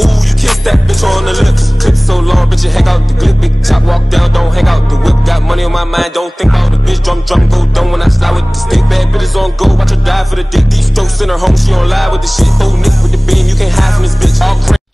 Ooh, you kiss that bitch on the lips. Clip so long, bitch, you hang out the clip. Big chop, walk down, don't hang out the whip. Got money on my mind, don't think about the bitch. Drum, drum, go down when I slide with the stick. Bad bitches on go, watch her die for the dick. These strokes in her home, she on lie with the shit. Oh, Nick with the beam, you can't hide from this bitch. All crazy.